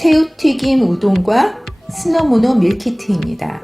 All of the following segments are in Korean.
새우튀김 우동과 스노모노 밀키트입니다.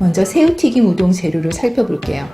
먼저 새우튀김 우동 재료를 살펴볼게요.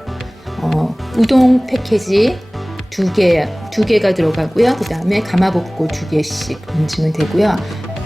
어, 우동 패키지 두 개, 두 개가 들어가고요. 그 다음에 가마복고 두 개씩 얹으면 되고요.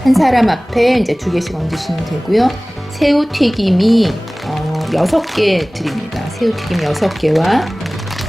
한 사람 앞에 이제 두 개씩 얹으시면 되고요. 새우튀김이 어, 여섯 개 드립니다. 새우튀김 여섯 개와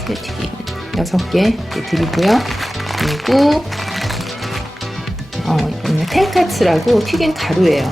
새우튀김 여섯 개 드리고요. 그리고 어, 텐카츠라고 튀긴 가루예요.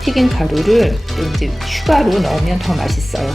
튀긴 가루를 또 이제 추가로 넣으면 더 맛있어요.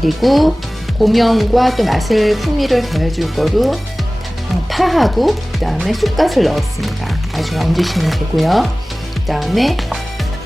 그리고 고명과 또 맛을 풍미를 더해줄 거로 어, 파하고 그 다음에 쑥갓을 넣었습니다. 나중에 얹으시면 되고요. 그 다음에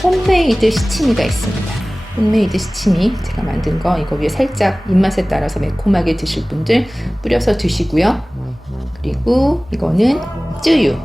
홈메이드 시치미가 있습니다. 홈메이드 시치미 제가 만든 거 이거 위에 살짝 입맛에 따라서 매콤하게 드실 분들 뿌려서 드시고요. 그리고 이거는 쯔유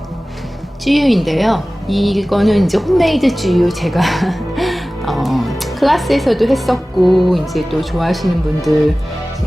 쯔유인데요. 이거는 이제 홈메이드 쯔유 제가 어, 클래스에서도 했었고 이제 또 좋아하시는 분들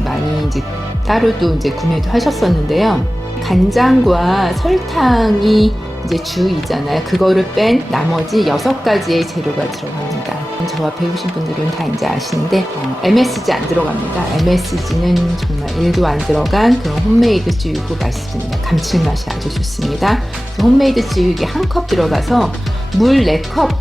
많이 이제 따로도 이제 구매도 하셨었는데요. 간장과 설탕이 이제 주이잖아요. 그거를 뺀 나머지 여섯 가지의 재료가 들어갑니다. 저와 배우신 분들은 다 이제 아시는데 어, MSG 안 들어갑니다. MSG는 정말 1도 안 들어간 그런 홈메이드 쯔유고 맛있습니다. 감칠맛이 아주 좋습니다. 홈메이드 쯔유기 한 컵 들어가서 물 4컵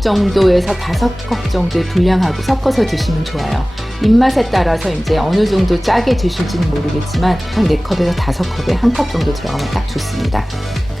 정도에서 5컵 정도의 분량하고 섞어서 드시면 좋아요. 입맛에 따라서 이제 어느 정도 짜게 드실지는 모르겠지만 한 4컵에서 5컵에 한 컵 정도 들어가면 딱 좋습니다.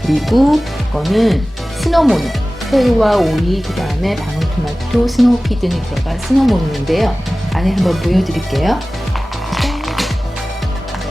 그리고 이거는 스노모노 새우와 오이 그 다음에 방울토마토 스노우피 등이 들어간 스노모노인데요. 안에 한번 보여드릴게요.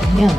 그러면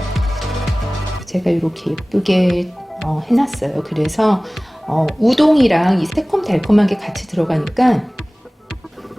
제가 이렇게 예쁘게 어, 해놨어요. 그래서 어, 우동이랑 이 새콤달콤한 게 같이 들어가니까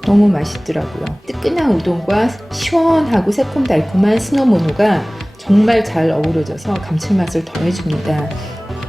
너무 맛있더라고요. 뜨끈한 우동과 시원하고 새콤달콤한 스노모노가 정말 잘 어우러져서 감칠맛을 더해줍니다.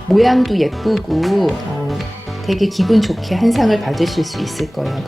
모양도 예쁘고 어, 되게 기분 좋게 한 상을 받으실 수 있을 거예요.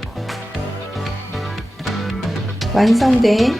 완성된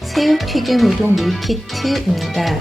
새우 튀김 우동 밀키트입니다.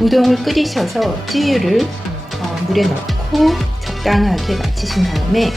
우동을 끓이셔서 찌유를 어, 물에 넣고 적당하게 맞추신 다음에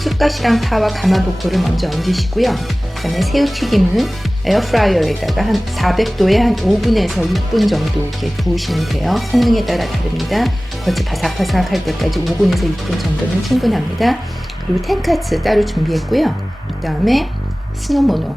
쑥갓이랑 파와 가마복고를 먼저 얹으시고요. 그 다음에 새우튀김은 에어프라이어에다가 한 400도에 한 5분에서 6분 정도 이렇게 구우시면 돼요. 성능에 따라 다릅니다. 겉이 바삭바삭 할 때까지 5분에서 6분 정도면 충분합니다. 그리고 텐카츠 따로 준비했고요. 그 다음에 스노모노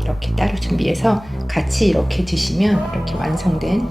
이렇게 따로 준비해서 같이 이렇게 드시면 이렇게 완성된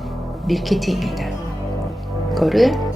밀키트입니다. 이거를 어,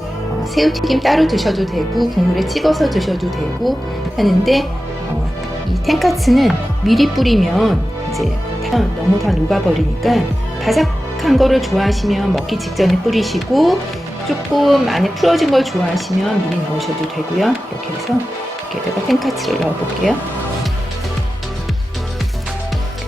새우튀김 따로 드셔도 되고 국물에 찍어서 드셔도 되고 하는데 어, 이 텐카츠는 미리 뿌리면 이제 다, 너무 다 녹아버리니까 바삭한 거를 좋아하시면 먹기 직전에 뿌리시고 조금 안에 풀어진 걸 좋아하시면 미리 넣으셔도 되고요. 이렇게 해서 여기에다가 텐카츠를 넣어볼게요.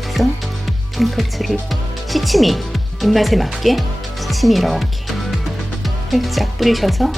그래서 텐카츠를 시치미 입맛에 맞게 시치미 이렇게 살짝 뿌리셔서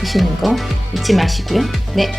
드시는 거 잊지 마시고요. 네,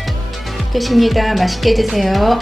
끝입니다. 맛있게 드세요.